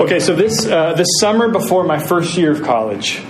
Okay, so this uh, this summer before my first year of college,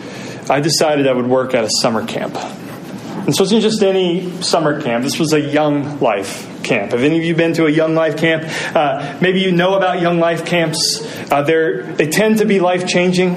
I decided I would work at a summer camp. And this wasn't just any summer camp. This was a young life camp. Have any of you been to a young life camp? Uh, maybe you know about young life camps. Uh, they tend to be life changing.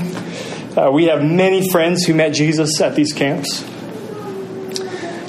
Uh, we have many friends who met Jesus at these camps.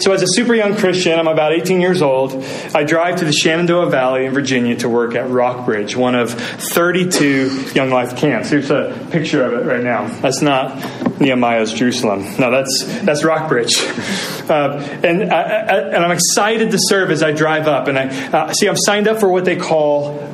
So, as a super young Christian, I'm about 18 years old. I drive to the Shenandoah Valley in Virginia to work at Rockbridge, one of 32 Young Life camps. Here's a picture of it right now. That's not Nehemiah's Jerusalem. No, that's that's Rockbridge. Uh, and I, I, and I'm excited to serve as I drive up. And I uh, see I'm signed up for what they call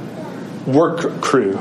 work crew.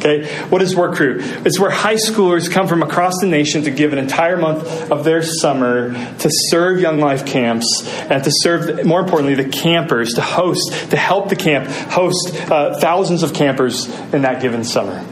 Okay, what is Work Crew? It's where high schoolers come from across the nation to give an entire month of their summer to serve Young Life camps and to serve, more importantly, the campers, to host, to help the camp host uh, thousands of campers in that given summer.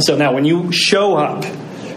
So now, when you show up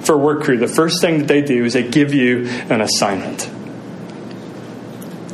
for Work Crew, the first thing that they do is they give you an assignment.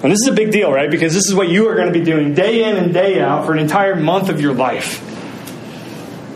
And this is a big deal, right? Because this is what you are going to be doing day in and day out for an entire month of your life.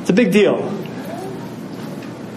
It's a big deal.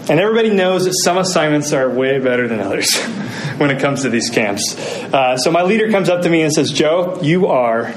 And everybody knows that some assignments are way better than others when it comes to these camps. Uh, so my leader comes up to me and says, Joe, you are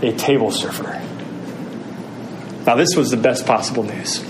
a table surfer. Now, this was the best possible news.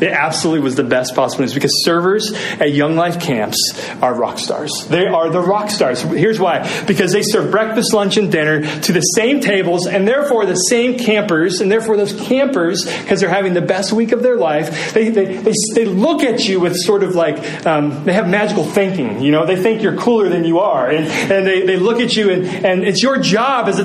It absolutely was the best possible news because servers at Young Life camps are rock stars. They are the rock stars. Here's why because they serve breakfast, lunch, and dinner to the same tables, and therefore the same campers, and therefore those campers, because they're having the best week of their life, they, they, they, they look at you with sort of like, um, they have magical thinking. You know, they think you're cooler than you are. And, and they, they look at you, and, and it's your job as a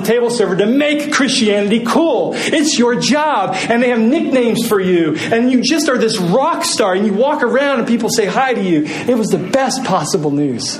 table server to make Christianity cool. It's your job. And they have nicknames for you. And you just are this rock star and you walk around and people say hi to you. It was the best possible news.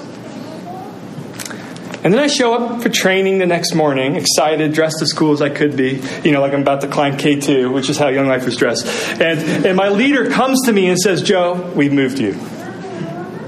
And then I show up for training the next morning, excited, dressed as cool as I could be, you know, like I'm about to climb K2, which is how Young Life was dressed. And, and my leader comes to me and says, Joe, we've moved you.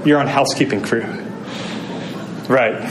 You're on housekeeping crew. Right.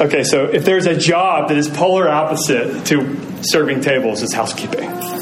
Okay, so if there's a job that is polar opposite to serving tables, it's housekeeping.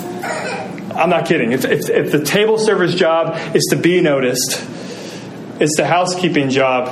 I'm not kidding. If, if, if, the table server's job is to be noticed, it's the housekeeping job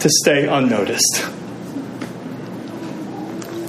to stay unnoticed.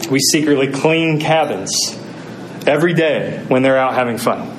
We secretly clean cabins every day when they're out having fun.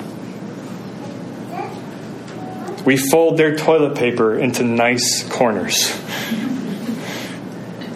We fold their toilet paper into nice corners.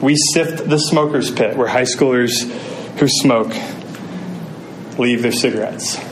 We sift the smoker's pit where high schoolers who smoke leave their cigarettes.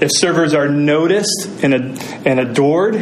If servers are noticed and, and adored,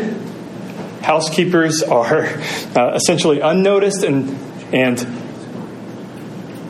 housekeepers are uh, essentially unnoticed and, and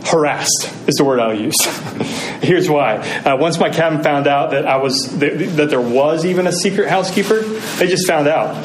harassed is the word I'll use. Here's why. Uh, once my cabin found out that I was that there was even a secret housekeeper, they just found out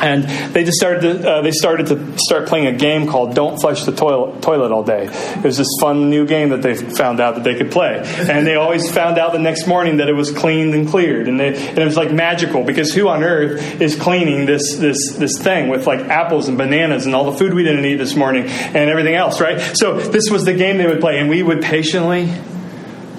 and they just started to uh, they started to start playing a game called "Don't Flush the toilet, toilet all day." It was this fun new game that they found out that they could play, and they always found out the next morning that it was cleaned and cleared, and, they, and it was like magical because who on earth is cleaning this this this thing with like apples and bananas and all the food we didn't eat this morning and everything else, right? So this was the game they would play, and we would patiently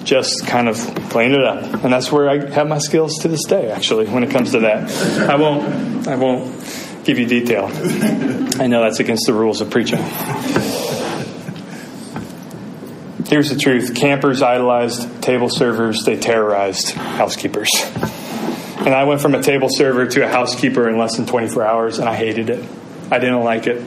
just kind of clean it up. And that's where I have my skills to this day, actually, when it comes to that. I won't, I won't give you detail. I know that's against the rules of preaching. Here's the truth campers idolized table servers, they terrorized housekeepers. And I went from a table server to a housekeeper in less than 24 hours, and I hated it. I didn't like it.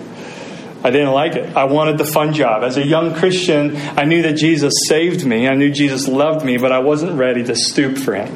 I didn't like it. I wanted the fun job. As a young Christian, I knew that Jesus saved me. I knew Jesus loved me, but I wasn't ready to stoop for him.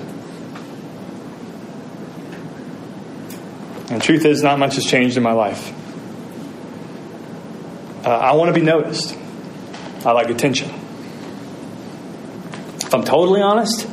And truth is, not much has changed in my life. Uh, I want to be noticed. I like attention. If I'm totally honest,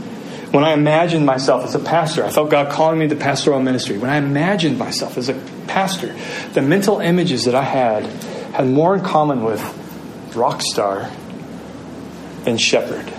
when I imagined myself as a pastor, I felt God calling me to pastoral ministry. When I imagined myself as a pastor, the mental images that I had had more in common with rock star than shepherd.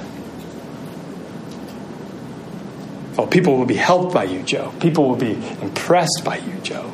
Oh, people will be helped by you, Joe. People will be impressed by you, Joe.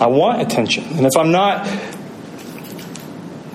I want attention. And if I'm not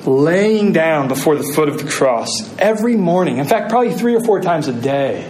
laying down before the foot of the cross every morning. In fact, probably three or four times a day.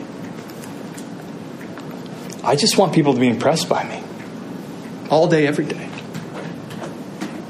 I just want people to be impressed by me all day, every day.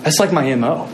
That's like my MO.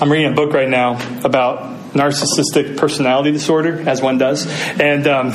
I'm reading a book right now about narcissistic personality disorder, as one does. And um,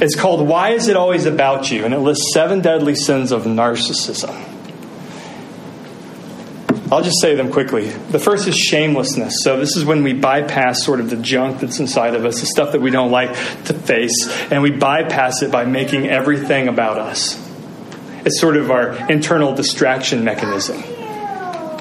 it's called Why Is It Always About You? And it lists seven deadly sins of narcissism. I'll just say them quickly. The first is shamelessness. So, this is when we bypass sort of the junk that's inside of us, the stuff that we don't like to face, and we bypass it by making everything about us. It's sort of our internal distraction mechanism.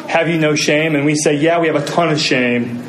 Have you no shame? And we say, Yeah, we have a ton of shame.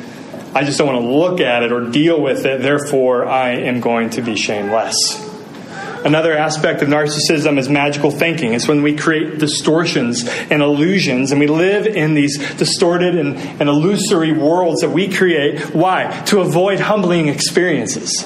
I just don't want to look at it or deal with it. Therefore, I am going to be shameless. Another aspect of narcissism is magical thinking. It's when we create distortions and illusions and we live in these distorted and, and illusory worlds that we create. Why? To avoid humbling experiences.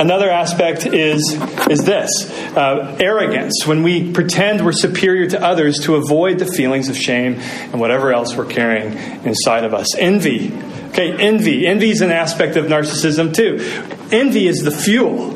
Another aspect is, is this uh, arrogance, when we pretend we're superior to others to avoid the feelings of shame and whatever else we're carrying inside of us. Envy. Okay, envy. Envy is an aspect of narcissism too. Envy is the fuel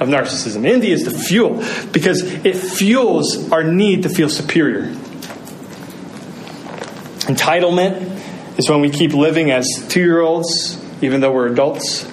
of narcissism. Envy is the fuel because it fuels our need to feel superior. Entitlement is when we keep living as two year olds, even though we're adults.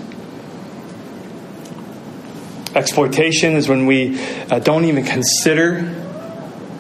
Exploitation is when we uh, don't even consider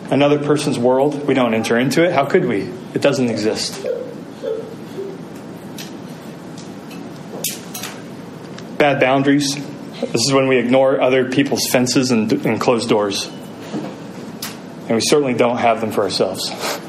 another person's world. We don't enter into it. How could we? It doesn't exist. Bad boundaries. This is when we ignore other people's fences and, and close doors. And we certainly don't have them for ourselves.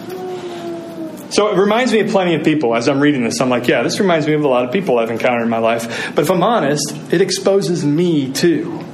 So it reminds me of plenty of people. As I'm reading this, I'm like, yeah, this reminds me of a lot of people I've encountered in my life. But if I'm honest, it exposes me too.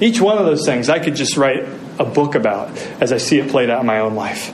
Each one of those things I could just write a book about as I see it played out in my own life.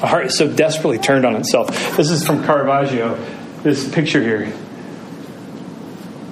My heart is so desperately turned on itself. This is from Caravaggio, this picture here.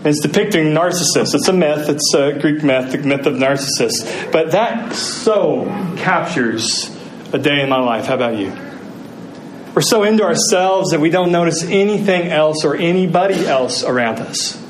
It's depicting Narcissus. It's a myth, it's a Greek myth, the myth of Narcissus. But that so captures a day in my life. How about you? We're so into ourselves that we don't notice anything else or anybody else around us.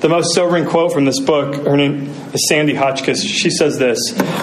The most sobering quote from this book, her name is Sandy Hotchkiss. She says this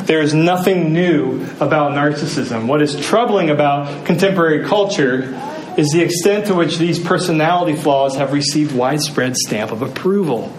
There is nothing new about narcissism. What is troubling about contemporary culture is the extent to which these personality flaws have received widespread stamp of approval.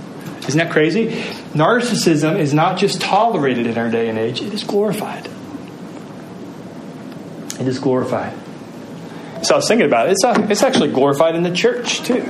Isn't that crazy? Narcissism is not just tolerated in our day and age, it is glorified. It is glorified. So I was thinking about it. It's, uh, it's actually glorified in the church, too.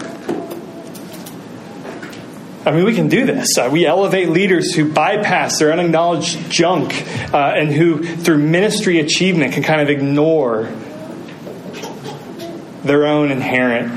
I mean, we can do this. Uh, we elevate leaders who bypass their unacknowledged junk uh, and who, through ministry achievement, can kind of ignore their own inherent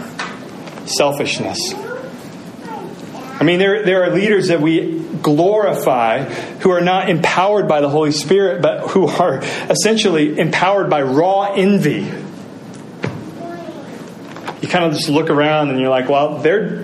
selfishness. I mean, there, there are leaders that we glorify who are not empowered by the Holy Spirit, but who are essentially empowered by raw envy. You kind of just look around and you're like, well, they're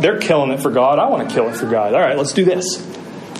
they're killing it for God. I want to kill it for God. All right, let's do this.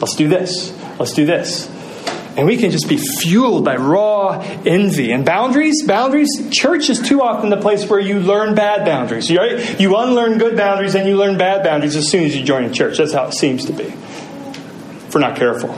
Let's do this. Let's do this. And we can just be fueled by raw envy. And boundaries, boundaries, church is too often the place where you learn bad boundaries. Right? You unlearn good boundaries and you learn bad boundaries as soon as you join a church. That's how it seems to be. If we're not careful.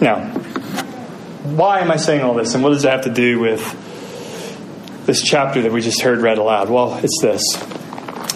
Now, why am I saying all this? And what does it have to do with this chapter that we just heard read aloud? Well, it's this.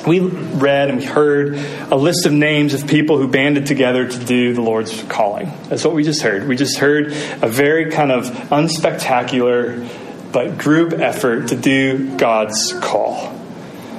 We read and we heard a list of names of people who banded together to do the Lord's calling. That's what we just heard. We just heard a very kind of unspectacular but group effort to do God's call.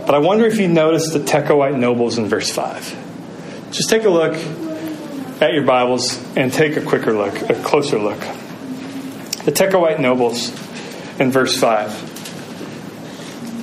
But I wonder if you noticed the Tekoite nobles in verse 5. Just take a look at your Bibles and take a quicker look, a closer look. The Tekoite nobles in verse 5.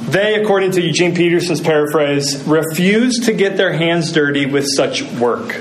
They, according to Eugene Peterson's paraphrase, refused to get their hands dirty with such work.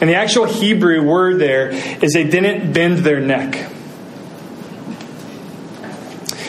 And the actual Hebrew word there is they didn't bend their neck.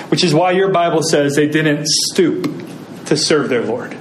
Which is why your Bible says they didn't stoop to serve their Lord.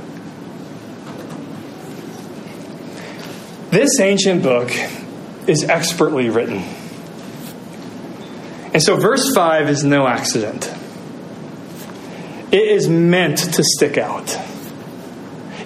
This ancient book is expertly written. And so, verse 5 is no accident. It is meant to stick out.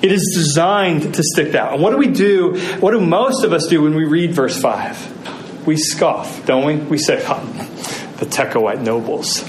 It is designed to stick out. And what do we do? What do most of us do when we read verse 5? We scoff, don't we? We say, oh, the Tekoite nobles.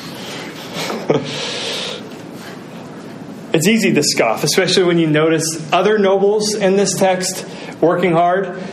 it's easy to scoff, especially when you notice other nobles in this text working hard.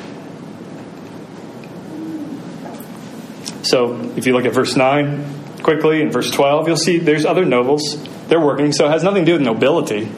So if you look at verse 9 quickly and verse 12, you'll see there's other nobles. They're working, so it has nothing to do with nobility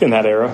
in that era.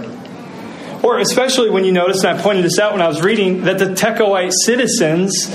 Or especially when you notice, and I pointed this out when I was reading, that the Tekoite citizens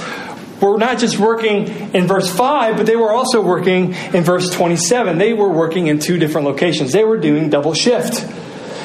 were not just working in verse 5, but they were also working in verse 27. They were working in two different locations. They were doing double shift.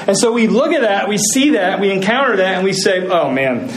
And so we look at that, we see that, we encounter that, and we say, oh man,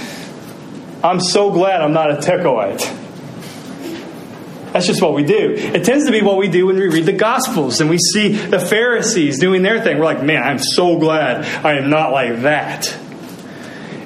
I'm so glad I'm not a Tekoite. That's just what we do. It tends to be what we do when we read the Gospels and we see the Pharisees doing their thing. We're like, man, I'm so glad I am not like that.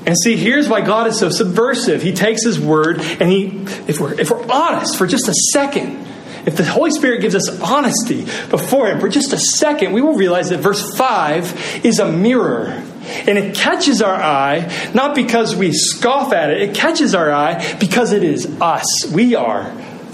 And see, here's why God is so subversive. He takes His word, and He, if we're, if we're honest for just a second, if the Holy Spirit gives us honesty before Him for just a second, we will realize that verse 5 is a mirror. And it catches our eye, not because we scoff at it, it catches our eye because it is us. We are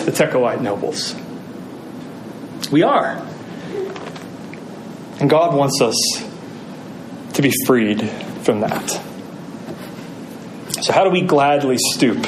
the Tekoite nobles. We are. And God wants us to be freed from that. So, how do we gladly stoop?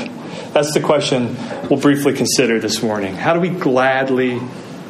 That's the question we'll briefly consider this morning. How do we gladly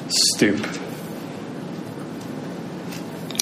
stoop?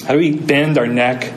How do we bend our neck,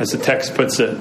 as the text puts it,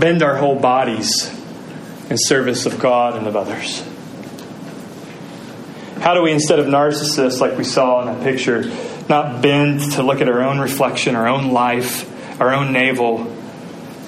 bend our whole bodies in service of God and of others? How do we, instead of narcissists like we saw in that picture, not bend to look at our own reflection, our own life, our own navel,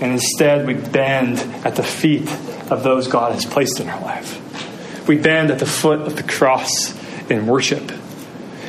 and instead we bend at the feet of those God has placed in our life? We bend at the foot of the cross in worship.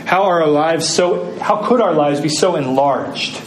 How are our lives so how could our lives be so enlarged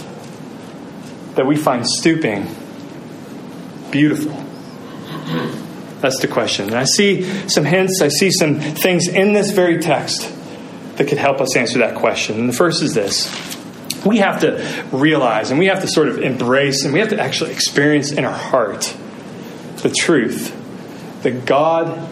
that we find stooping beautiful? That's the question. And I see some hints, I see some things in this very text that could help us answer that question. And the first is this we have to realize and we have to sort of embrace and we have to actually experience in our heart the truth that God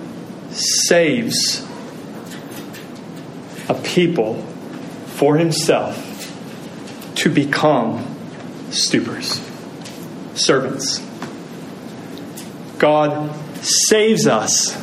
saves a people for himself to become stoopers, servants. God saves us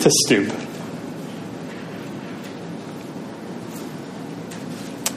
to stoop.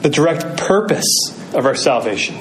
The direct purpose of our salvation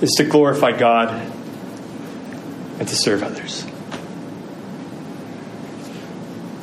is to glorify God and to serve others.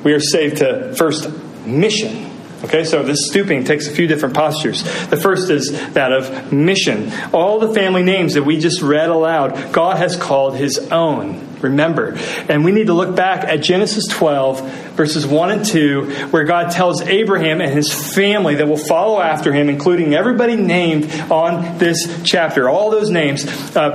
We are saved to first mission. Okay, so this stooping takes a few different postures. The first is that of mission. All the family names that we just read aloud, God has called his own. Remember. And we need to look back at Genesis 12, verses 1 and 2, where God tells Abraham and his family that will follow after him, including everybody named on this chapter, all those names. Uh,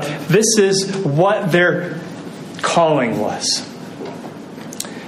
this is what their calling was.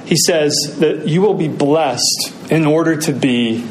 He says that you will be blessed in order to be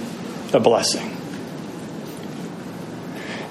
a blessing.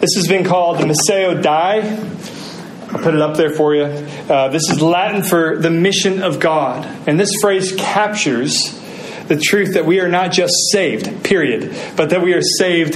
This has been called the Missio Dei I'll put it up there for you. Uh, this is Latin for the mission of God. And this phrase captures the truth that we are not just saved, period, but that we are saved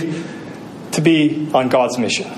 to be on God's mission.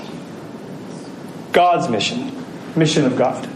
God's mission. Mission of God.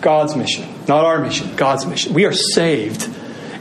God's mission. Not our mission, God's mission. We are saved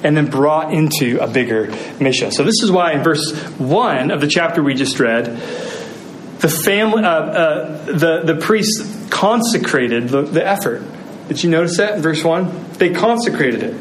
and then brought into a bigger mission. So, this is why in verse 1 of the chapter we just read, the family, uh, uh, the the priests consecrated the, the effort. Did you notice that in verse one? They consecrated it,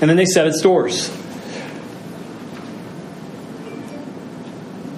and then they set its doors.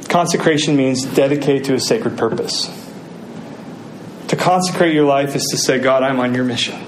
Consecration means dedicate to a sacred purpose. To consecrate your life is to say, God, I'm on your mission.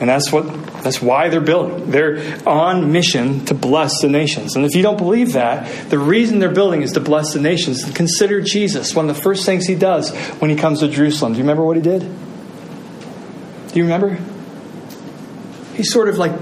And that's what that's why they're building. They're on mission to bless the nations. And if you don't believe that, the reason they're building is to bless the nations. Consider Jesus. One of the first things he does when he comes to Jerusalem. Do you remember what he did? Do you remember? He sort of like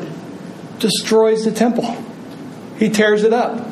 destroys the temple. He tears it up.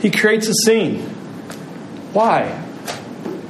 He creates a scene. Why?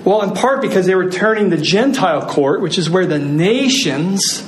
Well, in part because they were turning the Gentile court, which is where the nations,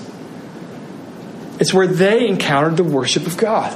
it's where they encountered the worship of God.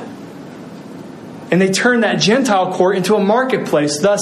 And they turned that Gentile court into a marketplace, thus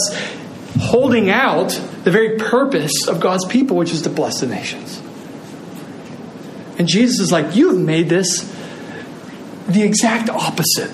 holding out the very purpose of God's people, which is to bless the nations. And Jesus is like, You have made this the exact opposite.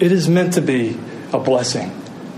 It is meant to be a blessing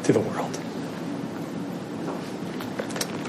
to the world.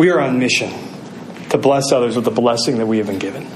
We are on mission to bless others with the blessing that we have been given.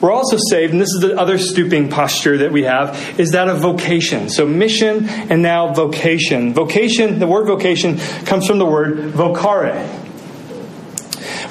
We're also saved, and this is the other stooping posture that we have, is that of vocation. So mission and now vocation. Vocation, the word vocation comes from the word vocare,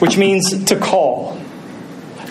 which means to call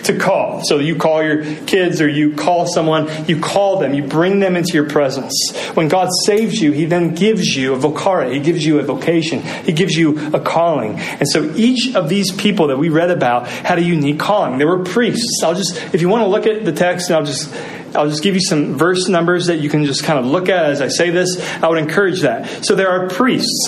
to call. So you call your kids or you call someone, you call them, you bring them into your presence. When God saves you, He then gives you a vocare, He gives you a vocation, He gives you a calling. And so each of these people that we read about had a unique calling. They were priests. I'll just, if you want to look at the text, and I'll just I'll just give you some verse numbers that you can just kind of look at as I say this. I would encourage that. So there are priests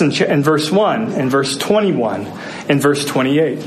in verse 1, in verse 21, in verse 28.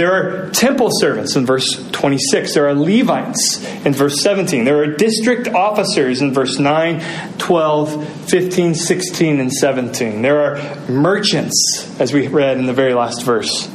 There are temple servants in verse 26. There are Levites in verse 17. There are district officers in verse 9, 12, 15, 16, and 17. There are merchants, as we read in the very last verse.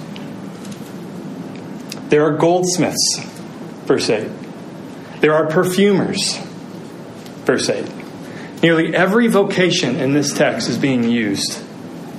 There are goldsmiths, verse 8. There are perfumers, verse 8. Nearly every vocation in this text is being used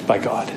by God.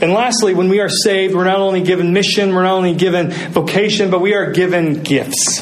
And lastly, when we are saved, we're not only given mission, we're not only given vocation, but we are given gifts.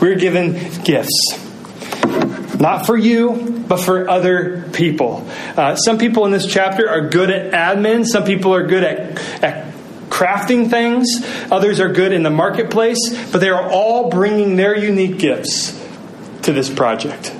We're given gifts. Not for you, but for other people. Uh, some people in this chapter are good at admin, some people are good at, at crafting things, others are good in the marketplace, but they are all bringing their unique gifts to this project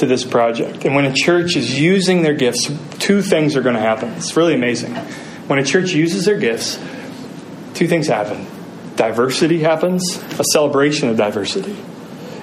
to this project. And when a church is using their gifts, two things are going to happen. It's really amazing. When a church uses their gifts, two things happen diversity happens, a celebration of diversity.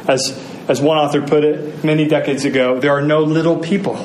As, as one author put it many decades ago, there are no little people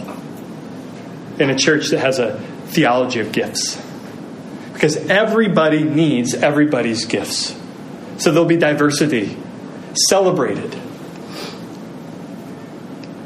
in a church that has a theology of gifts. Because everybody needs everybody's gifts. So there'll be diversity celebrated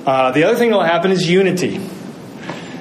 uh, the other thing that will happen is unity,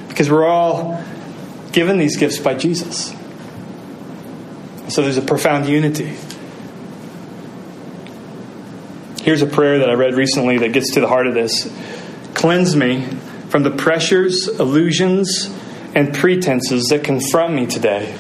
because we're all given these gifts by Jesus. So there's a profound unity. Here's a prayer that I read recently that gets to the heart of this Cleanse me from the pressures, illusions, and pretenses that confront me today.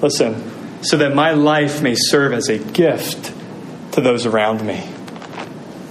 Listen, so that my life may serve as a gift to those around me.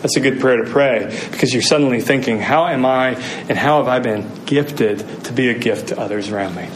That's a good prayer to pray because you're suddenly thinking, how am I and how have I been gifted to be a gift to others around me?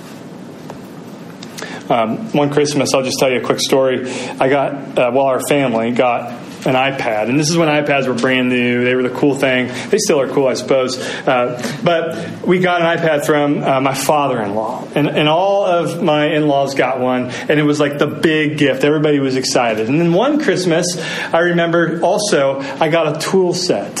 Um, one Christmas, I'll just tell you a quick story. I got, uh, well, our family got an iPad, and this is when iPads were brand new. They were the cool thing. They still are cool, I suppose. Uh, but we got an iPad from uh, my father-in-law, and, and all of my in-laws got one, and it was like the big gift. Everybody was excited. And then one Christmas, I remember also I got a tool set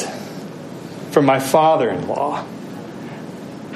from my father-in-law.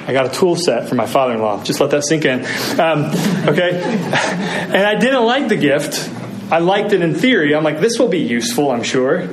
I got a tool set from my father in law. Just let that sink in. Um, okay? And I didn't like the gift I liked it in theory. I'm like, this will be useful, I'm sure.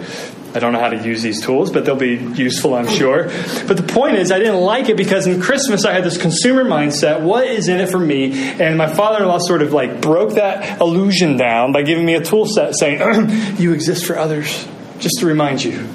I don't know how to use these tools, but they'll be useful, I'm sure. But the point is, I didn't like it because in Christmas I had this consumer mindset. What is in it for me? And my father in law sort of like broke that illusion down by giving me a tool set saying, You exist for others. Just to remind you.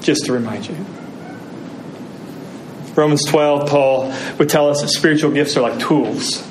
Just to remind you. Romans 12, Paul would tell us that spiritual gifts are like tools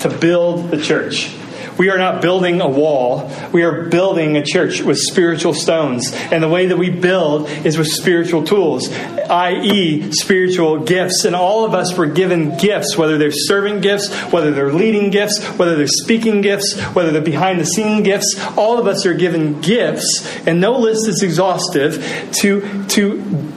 to build the church We are not building a wall. We are building a church with spiritual stones. And the way that we build is with spiritual tools, i.e., spiritual gifts. And all of us were given gifts, whether they're serving gifts, whether they're leading gifts, whether they're speaking gifts, whether they're behind the scene gifts. All of us are given gifts, and no list is exhaustive, to, to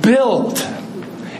build.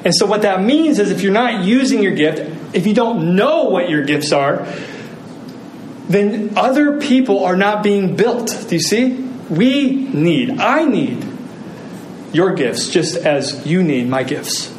And so, what that means is if you're not using your gift, if you don't know what your gifts are, then other people are not being built. Do you see? We need, I need your gifts just as you need my gifts.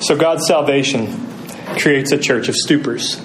So God's salvation creates a church of stoopers.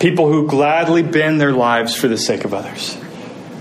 People who gladly bend their lives for the sake of others.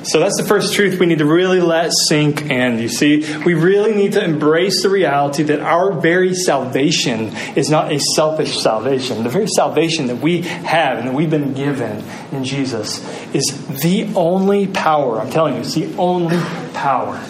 So that's the first truth we need to really let sink in. You see, we really need to embrace the reality that our very salvation is not a selfish salvation. The very salvation that we have and that we've been given in Jesus is the only power, I'm telling you, it's the only power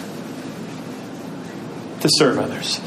to serve others.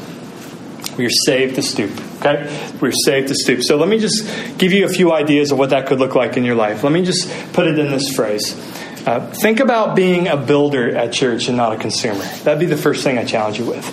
We are saved to stoop. Okay? We're saved to stoop. So let me just give you a few ideas of what that could look like in your life. Let me just put it in this phrase. Uh, think about being a builder at church and not a consumer. That'd be the first thing I challenge you with.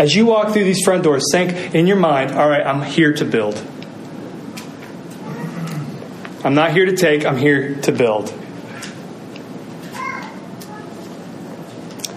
As you walk through these front doors, think in your mind, all right, I'm here to build. I'm not here to take, I'm here to build.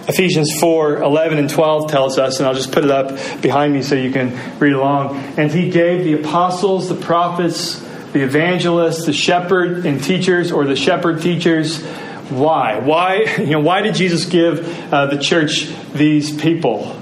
Ephesians 4 11 and 12 tells us, and I'll just put it up behind me so you can read along. And he gave the apostles, the prophets, the evangelists, the shepherd and teachers, or the shepherd teachers why? Why, you know, why did Jesus give uh, the church these people?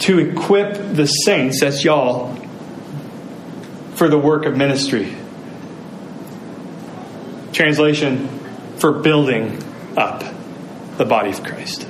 To equip the saints, that's y'all, for the work of ministry. Translation, for building up the body of Christ.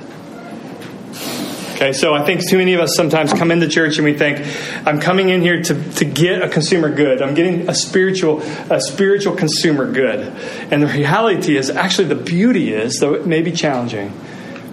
Okay, so I think too many of us sometimes come into church and we think, I'm coming in here to, to get a consumer good. I'm getting a spiritual, a spiritual consumer good. And the reality is, actually, the beauty is, though it may be challenging,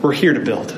we're here to build.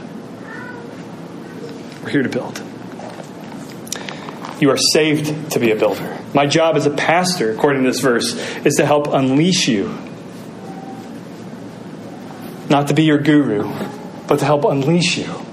We're here to build. You are saved to be a builder. My job as a pastor, according to this verse, is to help unleash you. Not to be your guru, but to help unleash you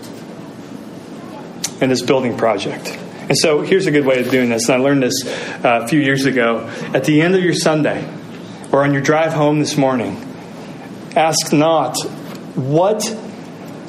in this building project. And so here's a good way of doing this. And I learned this uh, a few years ago. At the end of your Sunday, or on your drive home this morning, ask not, What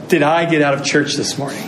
did I get out of church this morning?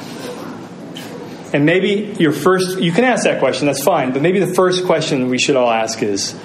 And maybe your first, you can ask that question, that's fine. But maybe the first question we should all ask is,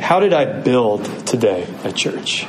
How did I build today at church?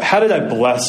How did I bless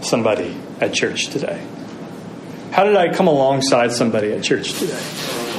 somebody at church today? How did I come alongside somebody at church today?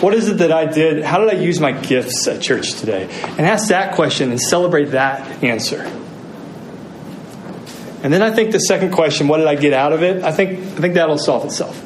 What is it that I did? How did I use my gifts at church today? And ask that question and celebrate that answer. And then I think the second question, what did I get out of it? I think I think that'll solve itself.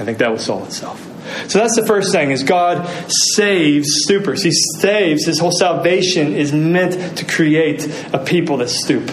I think that will solve itself. So that's the first thing is God saves stoopers. He saves his whole salvation is meant to create a people that stoop.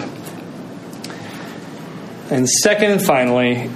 And second and finally,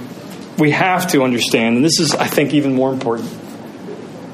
we have to understand, and this is, I think, even more important,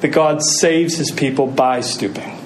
that God saves his people by stooping.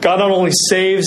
God not only saves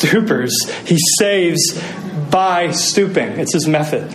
stoopers, he saves by stooping. It's his method,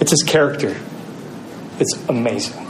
it's his character. It's amazing.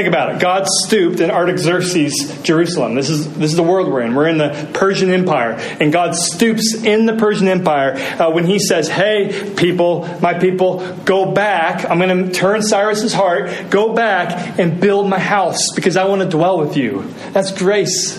Think about it. God stooped in Artaxerxes' Jerusalem. This is, this is the world we're in. We're in the Persian Empire. And God stoops in the Persian Empire uh, when he says, Hey, people, my people, go back. I'm going to turn Cyrus's heart. Go back and build my house because I want to dwell with you. That's grace.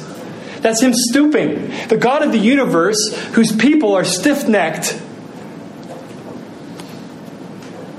That's him stooping. The God of the universe, whose people are stiff necked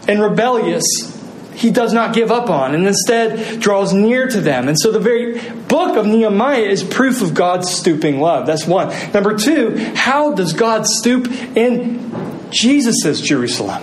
and rebellious, he does not give up on and instead draws near to them. And so the very book of Nehemiah is proof of God's stooping love. That's one. Number two, how does God stoop in Jesus' Jerusalem?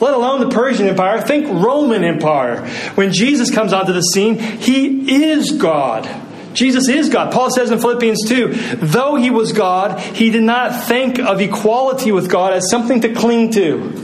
Let alone the Persian Empire, think Roman Empire. When Jesus comes onto the scene, he is God. Jesus is God. Paul says in Philippians 2 though he was God, he did not think of equality with God as something to cling to.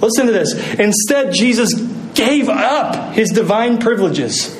Listen to this. Instead, Jesus gave up his divine privileges.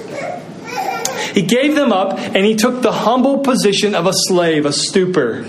He gave them up and he took the humble position of a slave, a stooper,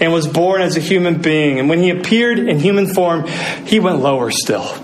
and was born as a human being. And when he appeared in human form, he went lower still.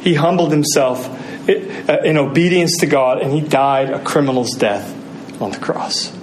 He humbled himself uh, in obedience to God and he died a criminal's death on the cross.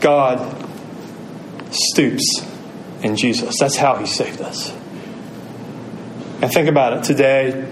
God stoops in Jesus. That's how he saved us. And think about it today,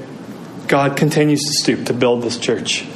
God continues to stoop to build this church.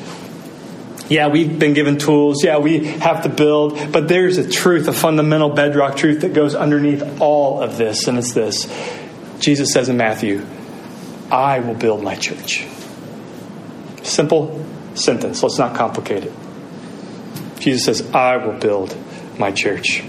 Yeah, we've been given tools. Yeah, we have to build. But there's a truth, a fundamental bedrock truth that goes underneath all of this, and it's this Jesus says in Matthew, I will build my church. Simple sentence. Let's not complicate it. Jesus says, I will build my church.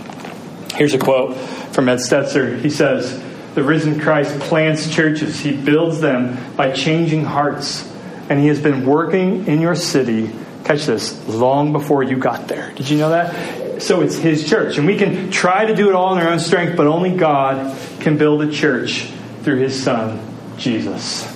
Here's a quote from Ed Stetzer. He says, The risen Christ plants churches, he builds them by changing hearts. And he has been working in your city, catch this, long before you got there. Did you know that? So it's his church. And we can try to do it all in our own strength, but only God can build a church through his son, Jesus.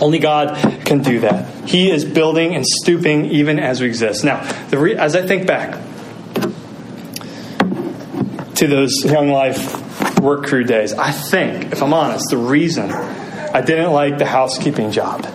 Only God can do that. He is building and stooping even as we exist. Now, re- as I think back, to those Young Life work crew days. I think, if I'm honest, the reason I didn't like the housekeeping job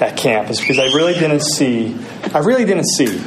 at camp is because I really didn't see, I really didn't see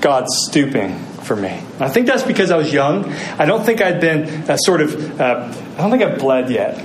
God stooping for me. I think that's because I was young. I don't think I'd been uh, sort of, uh, I don't think I've bled yet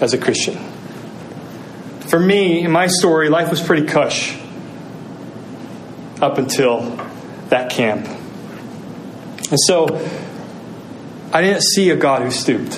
as a Christian. For me, in my story, life was pretty cush up until that camp. And so I didn't see a God who stooped.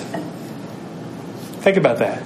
Think about that.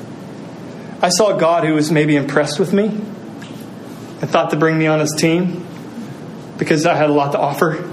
I saw a God who was maybe impressed with me and thought to bring me on his team because I had a lot to offer.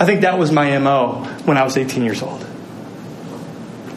I think that was my MO when I was 18 years old.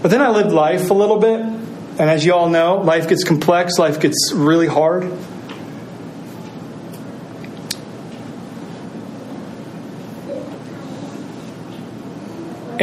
But then I lived life a little bit, and as you all know, life gets complex, life gets really hard.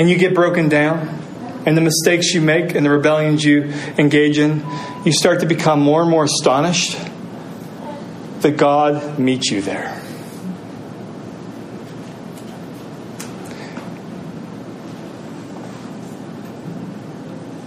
And you get broken down, and the mistakes you make and the rebellions you engage in, you start to become more and more astonished that God meets you there.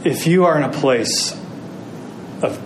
If you are in a place of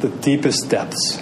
the deepest depths,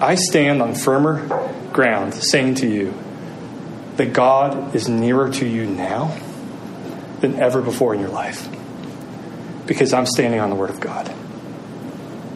I stand on firmer ground saying to you, that God is nearer to you now than ever before in your life because I'm standing on the Word of God.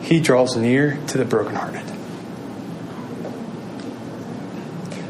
He draws near to the brokenhearted.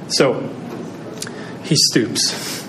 So, he stoops.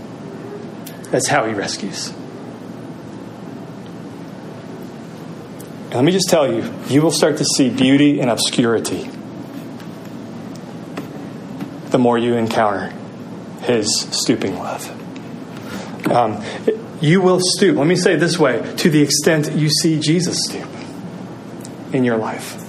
That's how he rescues. Let me just tell you, you will start to see beauty in obscurity the more you encounter his stooping love. Um, you will stoop. Let me say this way to the extent you see Jesus stoop in your life.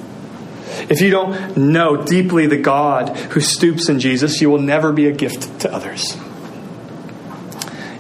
If you don't know deeply the God who stoops in Jesus, you will never be a gift to others.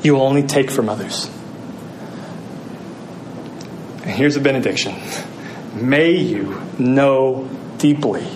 You will only take from others. And here's a benediction May you know deeply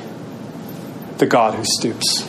the God who stoops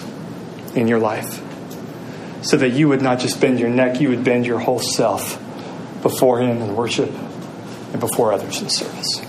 in your life so that you would not just bend your neck, you would bend your whole self before Him in worship and before others in service.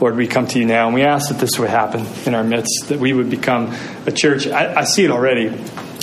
Lord, we come to you now and we ask that this would happen in our midst, that we would become a church. I, I see it already.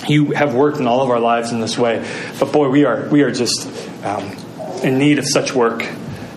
You have worked in all of our lives in this way, but boy, we are we are just um, in need of such work.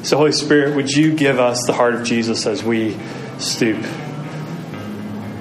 So, Holy Spirit, would you give us the heart of Jesus as we stoop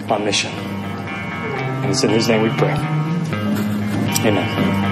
on mission? And it's in His name we pray. Amen.